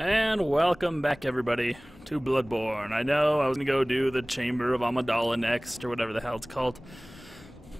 And welcome back, everybody, to Bloodborne. I know I was gonna go do the Chamber of Amygdala next, or whatever the hell it's called.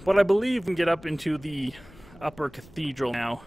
But I believe we can get up into the upper cathedral now,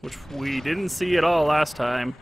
which we didn't see at all last time.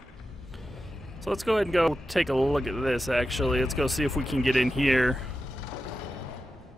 So let's go ahead and go take a look at this, actually. Let's go see if we can get in here.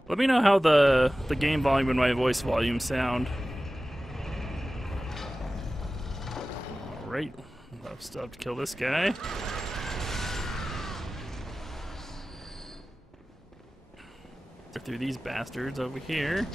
Let me know how the, the game volume and my voice volume sound. Alright, Still have to kill this guy. Through these bastards over here.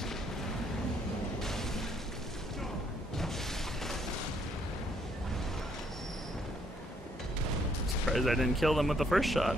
Surprised I didn't kill them with the first shot.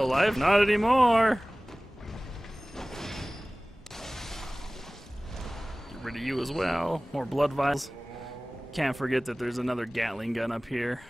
Still alive? Not anymore! Get rid of you as well. More blood vials. Can't forget that there's another Gatling gun up here.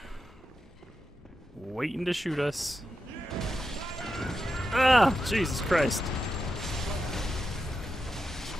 Waiting to shoot us. Ah! Jesus Christ.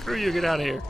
Screw you, get out of here.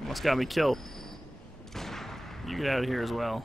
Almost got me killed. You get out of here as well.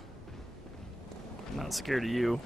I'm not scared of you.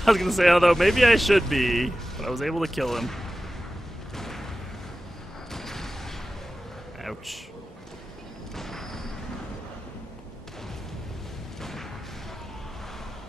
I was gonna say, although maybe I should be, but I was able to kill him. Ouch.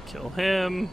Kill him.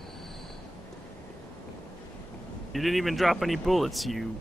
You didn't even drop any bullets, you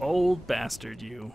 old bastard, you.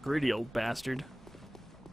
Greedy old bastard.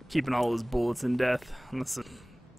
Keeping all his bullets in death, unless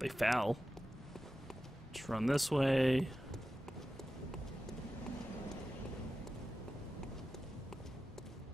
they foul. Run this way.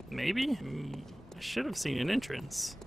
Maybe? Mm, I should have seen an entrance.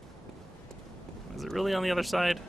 Is it really on the other side?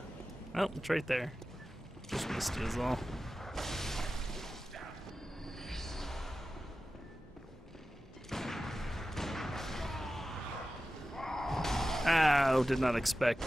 Oh, it's right there. Just missed as well. Ow, did not expect.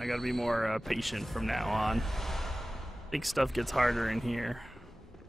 I gotta be more uh, patient from now on. I think stuff gets harder in here.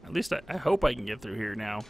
At least I, I hope I can get through here now.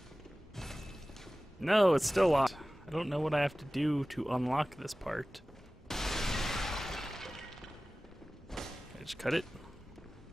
No, it's still locked. I don't know what I have to do to unlock this part. I just cut it.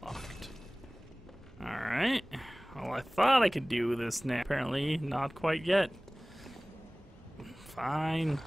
Locked. Alright. Well, I thought I could do this now. Apparently, not quite yet. Fine.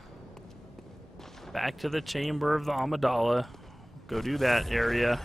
Back to the chamber of the Amygdala. Go do that area.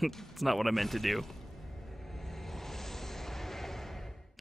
it's not what I meant to do.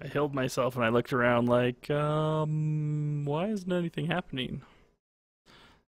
I healed myself and I looked around like, um, why isn't anything happening?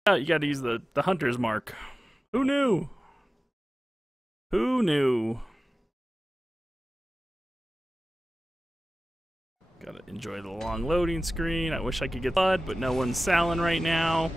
Oh, you gotta use the, the hunter's mark. Who knew? Who knew? Gotta enjoy the long loading screen. I wish I could get blood, but no one's selling right now.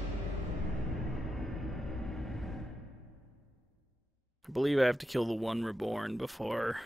I believe I have to kill the one reborn before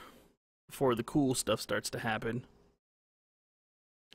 before the cool stuff starts to happen.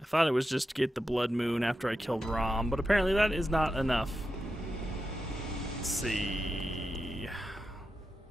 I thought it was just to get the blood moon after I killed Rom, but apparently that is not enough. Let's see.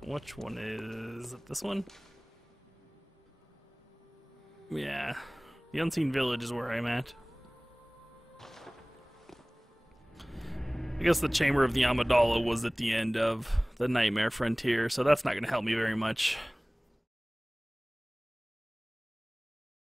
Which one is it? This one? Yeah. The Unseen Village is where I'm at. I guess the Chamber of the Amygdala was at the end of the Nightmare Frontier, so that's not going to help me very much.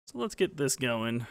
So let's get this going.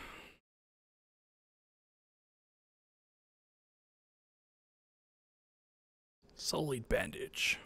Solid bandage.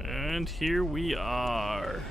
And here we are.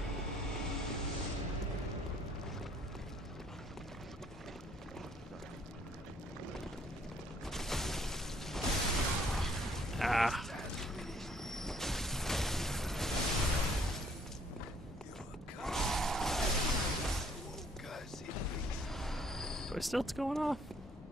going off?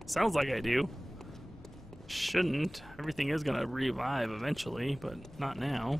Sounds like I do. Shouldn't. Everything is gonna revive eventually, but not now.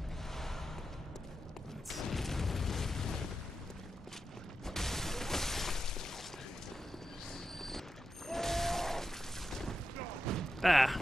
Ah!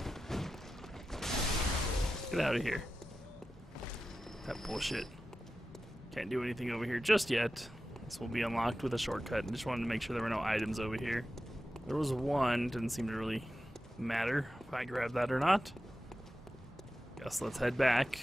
Get out of here. That bullshit. Can't do anything over here just yet. This will be unlocked with a shortcut. I just wanted to make sure there were no items over here. There was one, didn't seem to really matter if I grab that or not. Guess let's head back.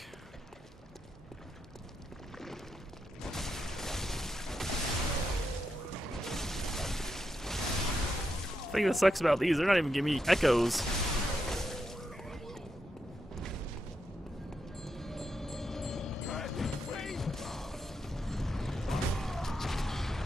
Thing that sucks about these, they're not even giving me echoes.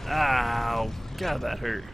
Ow. God, that hurt.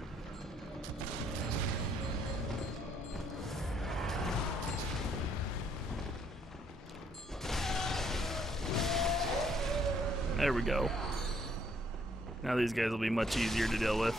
There we go. Now these guys will be much easier to deal with.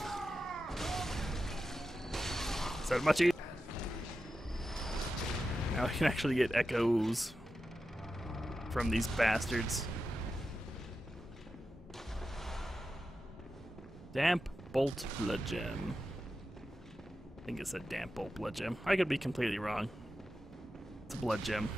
Is that much easier? Now I can actually get echoes from these bastards. Damp Bolt Blood Gem. I think it's a Damp Bolt Blood Gem. I could be completely wrong. It's a Blood Gem.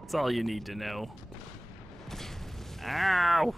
That's all you need to know. Ow!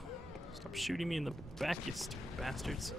Stop shooting me in the back, you stupid bastards.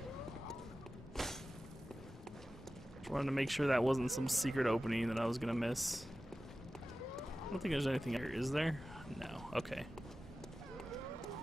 Just wanted to make sure that wasn't some secret opening that I was gonna miss. I don't think there's anything here, is there? No, okay.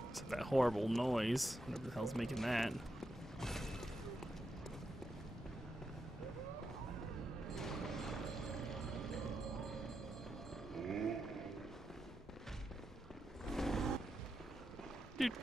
Except that horrible noise. Whatever the hell's making that.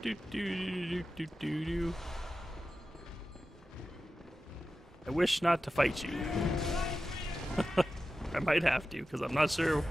Do do do do do do. I wish not to fight you. I might have to, because I'm not sure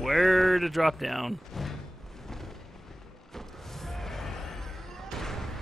where to drop down.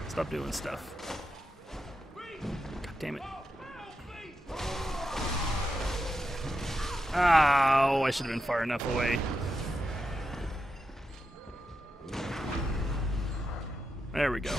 Stop doing stuff. God damn it. Oh, I should have been far enough away. There we go.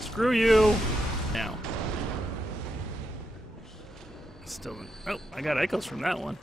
Screw you! Now. Still. Oh, I got echoes from that one.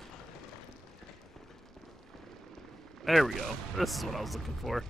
There we go. This is what I was looking for.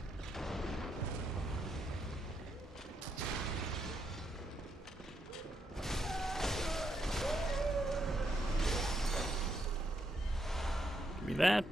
Give me that.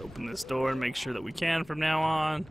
Open this door and make sure that we can from now on.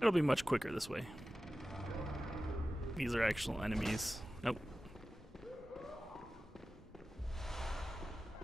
It'll be much quicker this way. These are actual enemies. Nope.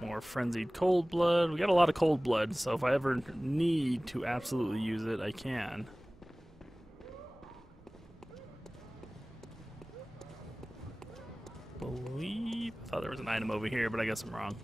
More frenzied cold blood. We got a lot of cold blood, so if I ever need to absolutely use it, I can. Believe I thought there was an item over here, but I guess I'm wrong.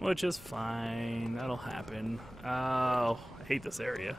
Which is fine. That'll happen. Oh, I hate this area.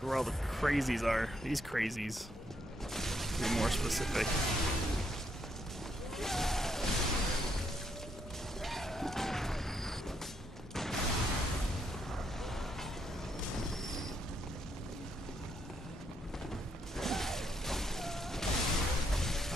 Where all the crazies are. These crazies. Be more specific.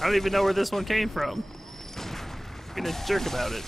I don't even know where this one came from. I'm gonna jerk about it.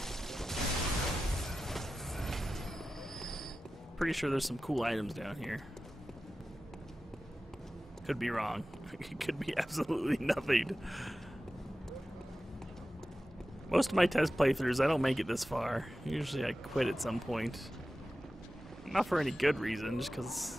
Pretty sure there's some cool items down here. Could be wrong. it could be absolutely nothing. Most of my test playthroughs, I don't make it this far. Usually I quit at some point. Not for any good reason, just because...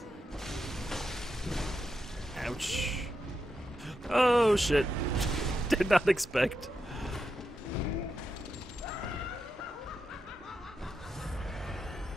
Ouch. Oh, shit. Did not expect.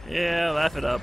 Yeah, laugh it up.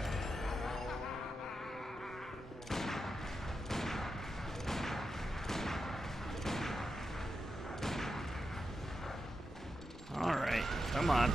Alright, come on.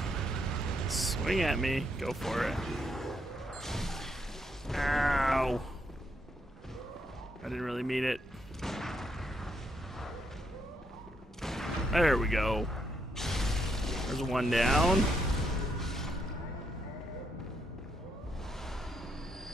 Swing at me. Go for it. Ow. I didn't really mean it. There we go. There's one down.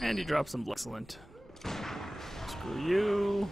And he drops some Excellent. Screw you.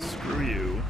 Screw you.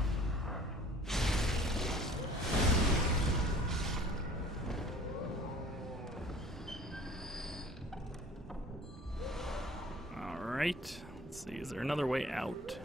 Alright. Let's see, is there another way out?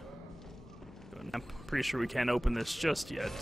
I'm pretty sure we can't open this just yet.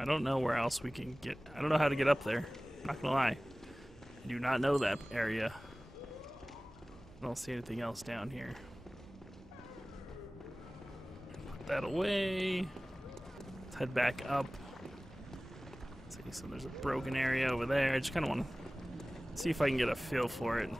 I don't know where else we can get... I don't know how to get up there. I'm not gonna lie. I do not know that area. I don't see anything else down here. Put that away. Let's head back up. See, so there's a broken area over there. I just kind of want to see if I can get a feel for it.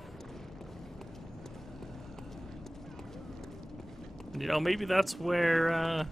You know, maybe that's where, uh,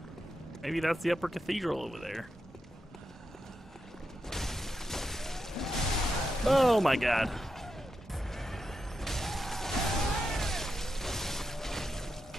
maybe that's the upper cathedral over there. Oh my god.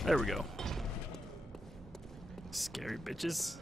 There we go. Scary bitches.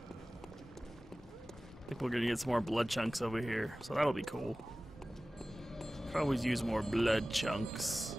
I think we're gonna get some more blood chunks over here, so that'll be cool. Could always use more blood chunks.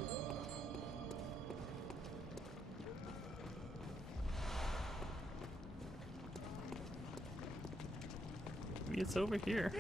Maybe it's over here.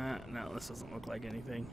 Uh, no, this doesn't look like anything.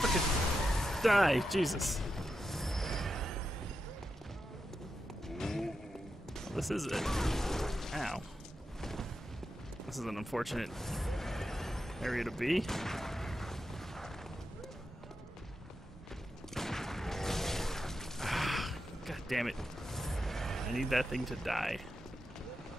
Frickin' die, Jesus. This is it. Ow. This is an unfortunate area to be. God damn it. I need that thing to die.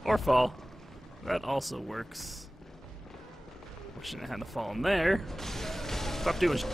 Or fall. That also works. Wishing I had to fall in there. Stop doing sh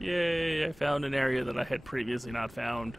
Yay, I found an area that I had previously not found.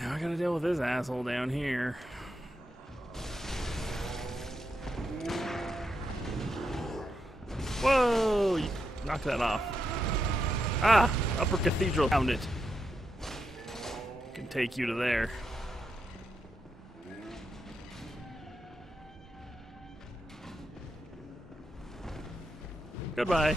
Now I gotta deal with this asshole down here. Whoa! Knock that off. Ah! Upper Cathedral found it. Can take you to there. Goodbye.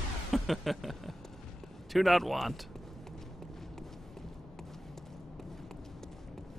Do not want.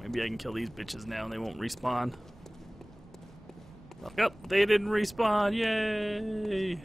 Maybe I can kill these bitches now and they won't respawn. Yep, they didn't respawn. Yay!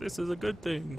This is a good thing.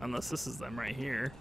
Unless this is them right here.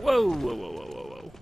Whoa, whoa, whoa, whoa, whoa, whoa.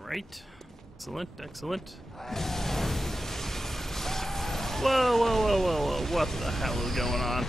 Alright. Excellent, excellent. Whoa, whoa, whoa, whoa, whoa. What the hell is going on?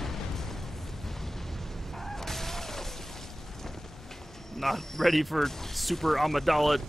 Not ready for Super Amygdala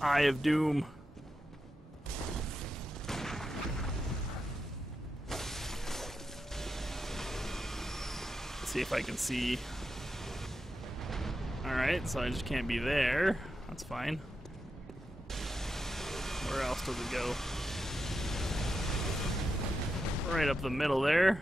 Eye of Doom. Let's see if I can see. Alright, so I just can't be there. That's fine. Where else does it go? Right up the middle there.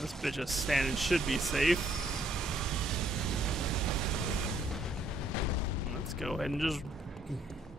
This bitch is standing should be safe. And just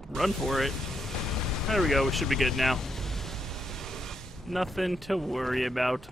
run for it. There we go, we should be good now. Nothing to worry about.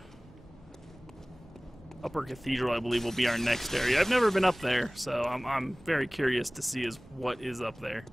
Upper Cathedral, I believe, will be our next area. I've never been up there, so I'm, I'm very curious to see is what is up there.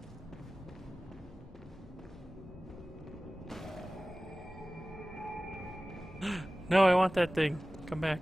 no, I want that thing. Come back.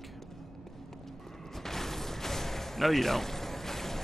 No, you don't.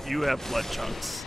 You have blood chunks.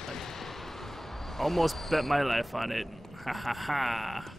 Almost bet my life on it. Ha ha ha.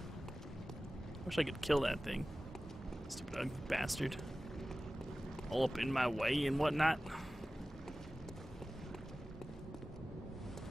Wish I could kill that thing. Stupid ugly bastard. All up in my way and whatnot.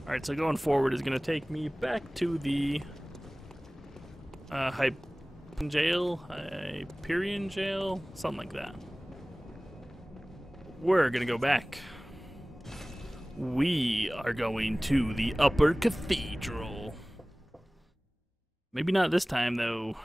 Alright, so going forward is going to take me back to the uh, Hyperion jail, Hyperion jail, something like that. We're going to go back we are going to the Upper Cathedral. Maybe not this time, though.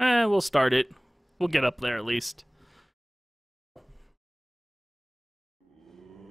Eh, we'll start it. We'll get up there at least.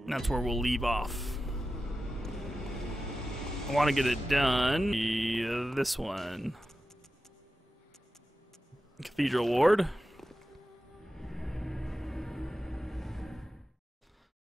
That's where we'll leave off. I want to get it done. This one. Cathedral Ward.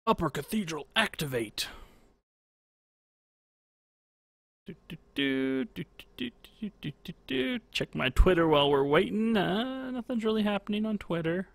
Upper Cathedral activate. Check my Twitter while we're waiting. Uh, nothing's really happening on Twitter.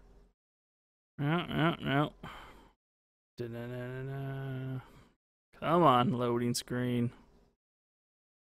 No, no, no. Come on, loading screen.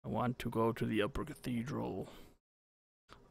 I want to go to the Upper Cathedral.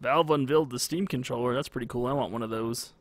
Valve unveiled the Steam controller. That's pretty cool. I want one of those.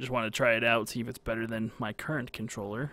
Just want to try it out, see if it's better than my current controller.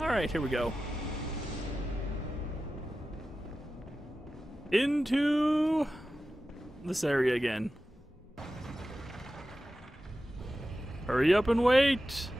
Alright, here we go. Into this area again. Hurry up and wait!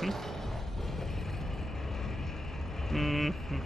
Mm -hmm. Mm -hmm.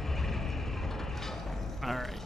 Alright,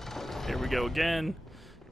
here we go again.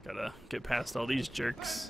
Gotta get past all these jerks.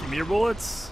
Give me your bullets.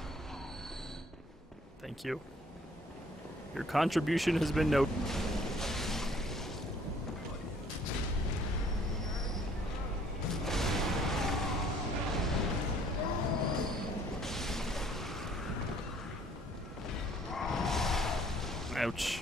Thank you. Your contribution has been noted. Ouch.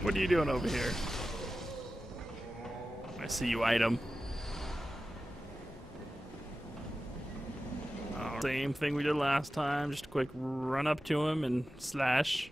What are you doing over here? You, item. Same thing we did last time. Just a quick run up to him and slash.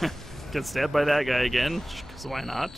Get stabbed by that guy again, because why not?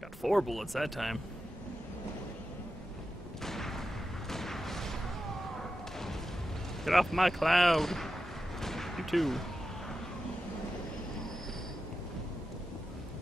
Got four bullets that time. Get off my cloud! You too.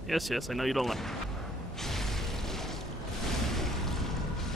Yes, yes, I know you don't like.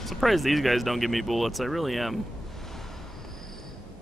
Surprised these guys don't give me bullets. I really am.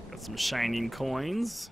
Got some shining coins.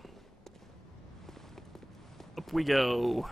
Up we go.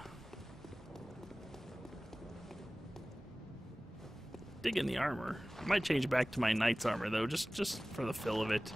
Dig in the armor. I might change back to my knight's armor though, just just for the fill of it.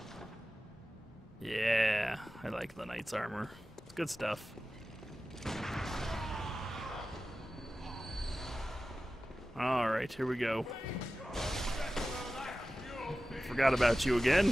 Yeah, I like the knight's armor. It's good stuff. Alright, here we go. Forgot about you again.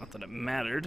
Not that it mattered.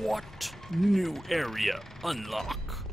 What new area unlock?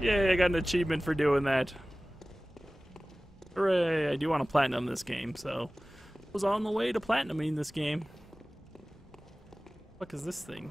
Yay, I got an achievement for doing that. Hooray, I do want to platinum this game, so I was on the way to platinuming this game. What is this thing?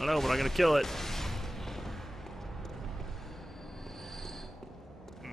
I don't know, but I'm gonna kill it.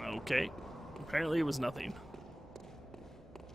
Okay. Apparently it was nothing.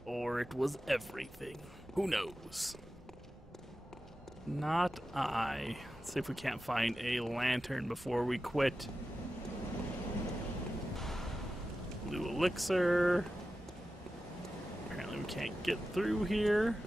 Or it was everything. Who knows? Not I. Let's see if we can't find a lantern before we quit. Blue elixir. Apparently we can't get through here.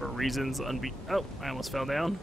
For reasons unbe- Oh, I almost fell down.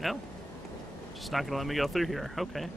No? Just not gonna let me go through here. Okay.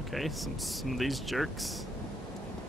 Okay, some, some of these jerks.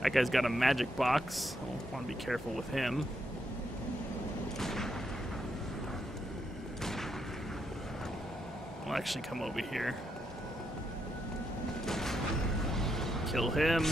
That guy's got a magic box. I want to be careful with him. I'll actually come over here. Kill him.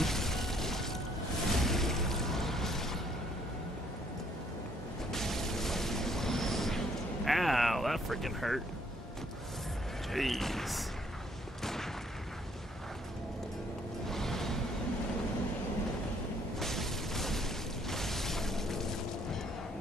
Freaking hurt. Jeez.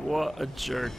What a jerk.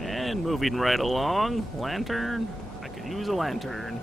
And moving right along, lantern. I could use a lantern.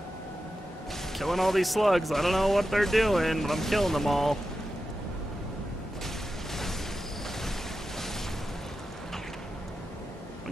Killing all these slugs. I don't know what they're doing, but I'm killing them all.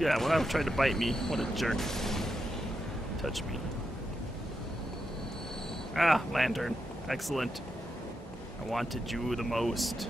Yeah, one I tried to bite me. What a jerk. Touch me. Ah, lantern. Excellent. I wanted you the most.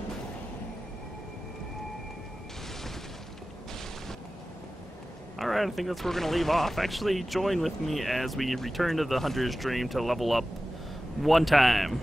Alright, I think that's where we're going to leave off. Actually, join with me as we return to the Hunter's Dream to level up one time.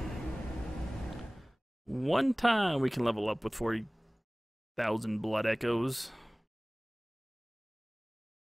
One time we can level up with 40,000 Blood Echoes.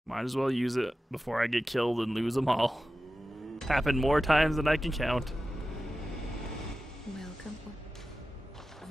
Might as well use it before I get killed and lose them all. Happened more times than I can count. Welcome.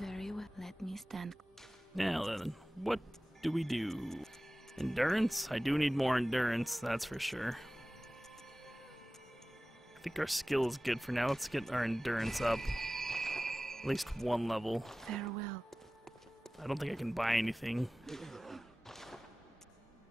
Very well. Let me stand. Now then, what do we do? Endurance? I do need more endurance, that's for sure. I think our skill is good for now. Let's get our endurance up. At least one level. Farewell. I don't think I can buy anything.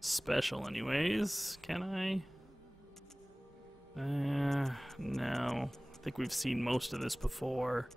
Special anyways. Can I? Uh, no. I think we've seen most of this before.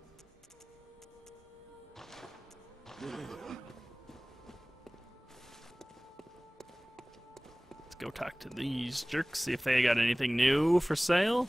Let's go talk to these jerks, see if they got anything new for sale.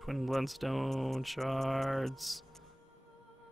Twin Bloodstone shards.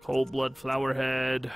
Cold Blood Flowerhead.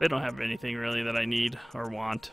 They don't have anything really that I need or want.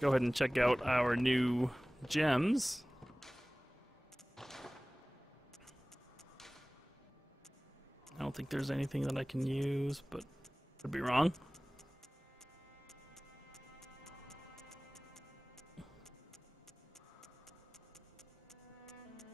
Go ahead and check out our new gems. I don't think there's anything that I can use, but could be wrong.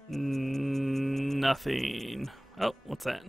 Nothing. Oh, what's that?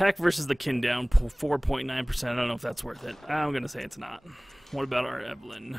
Attack versus the kin down 4.9%. I don't know if that's worth it. I'm going to say it's not. What about our Evelyn?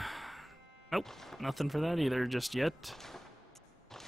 Nope, nothing for that either just yet.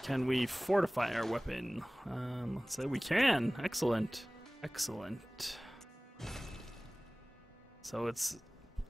Can we fortify our weapon? Um, let's say we can. Excellent. Excellent. So it's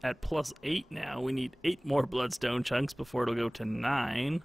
at plus 8 now. We need 8 more bloodstone chunks before it'll go to 9.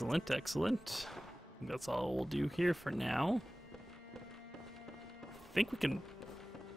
Excellent, excellent. That's all we'll do here for now. I think we can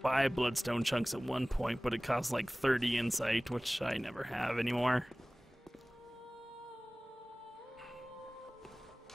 buy bloodstone chunks at one point, but it costs like 30 insight, which I never have anymore.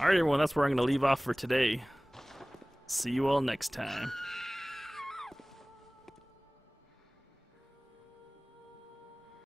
Alright everyone, that's where I'm going to leave off for today. See you all next time.